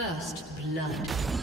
First blood.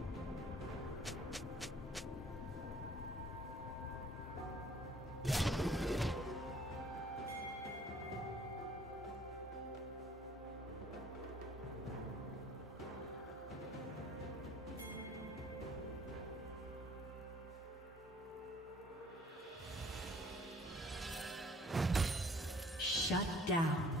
Down.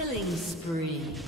Killing spree.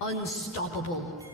Unstoppable.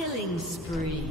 Killing spree.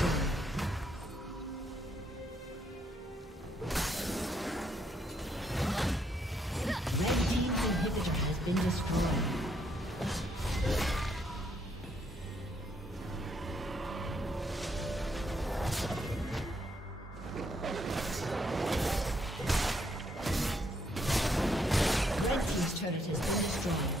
destroyed.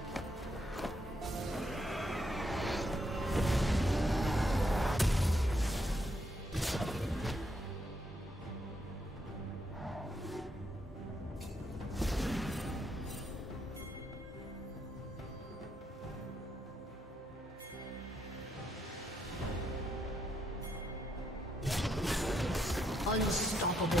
Unstoppable.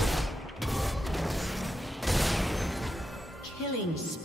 Killing spree.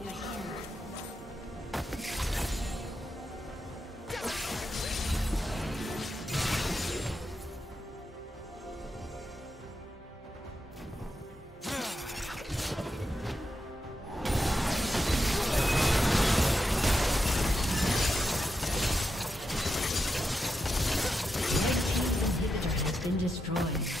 A